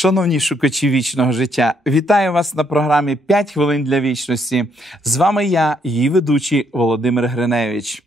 Шановні шукачі вічного життя, вітаю вас на програмі «5 хвилин для вічності. З вами я, її ведучий Володимир Гриневич.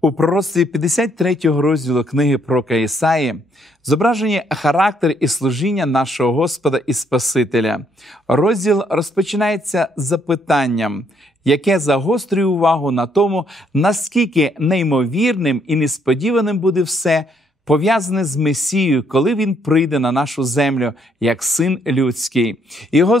У пророцтві 53-го розділу книги про Ісаї зображені характер і служіння нашого Господа і Спасителя. Розділ розпочинається запитанням, яке загострює увагу на тому, наскільки неймовірним і несподіваним буде все пов'язане з Месією, коли він прийде на нашу землю як син людський, його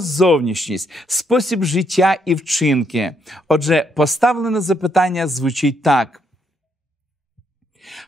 зовнішність, спосіб життя і вчинки. Отже, поставлене запитання звучить так.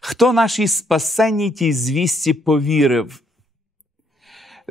Хто нашій спасенній тій звісті повірив?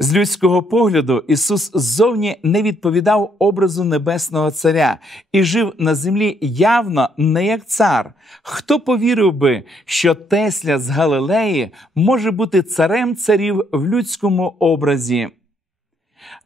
З людського погляду Ісус ззовні не відповідав образу Небесного Царя і жив на землі явно не як цар. Хто повірив би, що Тесля з Галилеї може бути царем царів в людському образі?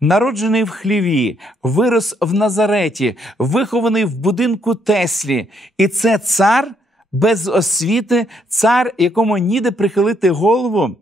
Народжений в хліві, вирос в Назареті, вихований в будинку Теслі, і це цар без освіти, цар, якому ніде прихилити голову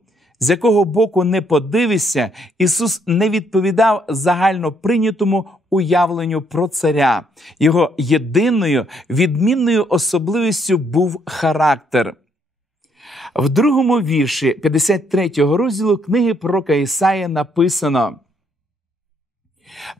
з якого боку не подивишся, Ісус не відповідав загально прийнятому уявленню про царя. Його єдиною відмінною особливістю був характер. В другому вірші 53 розділу книги пророка Ісая написано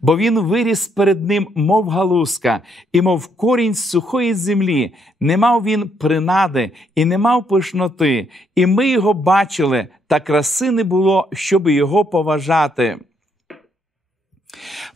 бо він виріс перед ним, мов галузка, і мов корінь сухої землі, не мав він принади і не мав пишноти, і ми його бачили, та краси не було, щоби його поважати.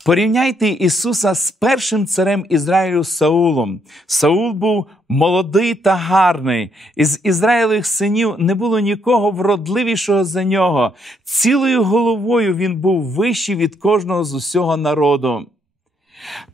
Порівняйте Ісуса з першим царем Ізраїлю Саулом. Саул був молодий та гарний. Із Ізраїлевих синів не було нікого вродливішого за нього. Цілою головою він був вищий від кожного з усього народу.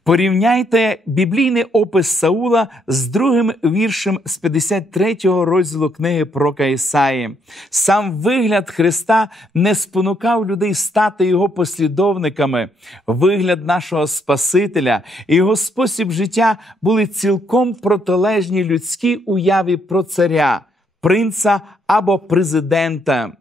Порівняйте біблійний опис Саула з другим віршем з 53-го розділу книги про Ісаї. Сам вигляд Христа не спонукав людей стати його послідовниками. Вигляд нашого Спасителя і його спосіб життя були цілком протилежні людській уяві про царя, принца або президента.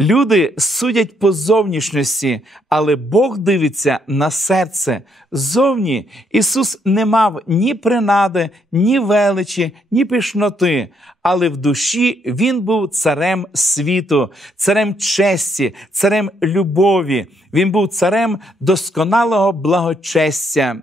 Люди судять по зовнішності, але Бог дивиться на серце. Зовні Ісус не мав ні принади, ні величі, ні пишноти, але в душі Він був царем світу, царем честі, царем любові. Він був царем досконалого благочестя.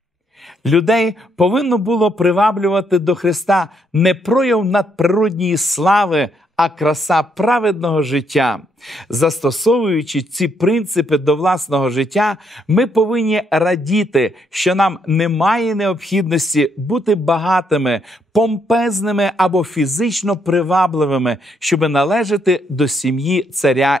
Людей повинно було приваблювати до Христа не прояв надприродньої слави, а краса праведного життя. Застосовуючи ці принципи до власного життя, ми повинні радіти, що нам немає необхідності бути багатими, помпезними або фізично привабливими, щоб належати до сім'ї Царя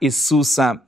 Ісуса.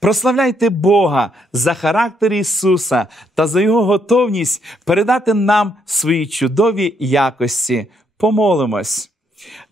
Прославляйте Бога за характер Ісуса та за Його готовність передати нам свої чудові якості. Помолимось.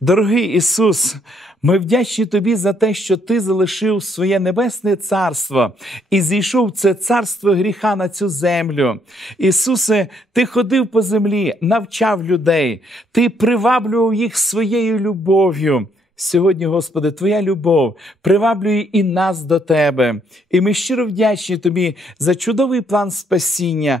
Дорогий Ісус, ми вдячні Тобі за те, що Ти залишив своє небесне царство і зійшов це царство гріха на цю землю. Ісусе, Ти ходив по землі, навчав людей, Ти приваблював їх своєю любов'ю. Сьогодні, Господи, Твоя любов приваблює і нас до Тебе. І ми щиро вдячні Тобі за чудовий план спасіння,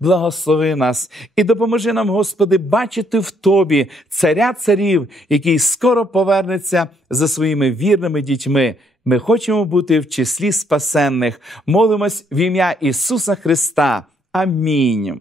благослови нас і допоможи нам, Господи, бачити в Тобі царя царів, який скоро повернеться за своїми вірними дітьми. Ми хочемо бути в числі спасенних. Молимось в ім'я Ісуса Христа. Амінь.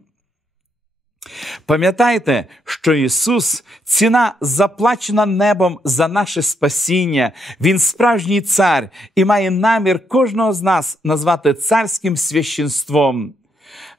Пам'ятайте, що Ісус ціна заплачена небом за наше спасіння, Він справжній цар і має намір кожного з нас назвати царським священством.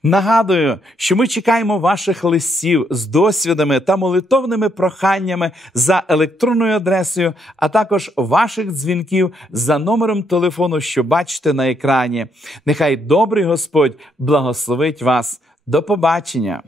Нагадую, що ми чекаємо ваших листів з досвідами та молитовними проханнями за електронною адресою, а також ваших дзвінків за номером телефону, що бачите на екрані. Нехай добрий Господь благословить вас. До побачення!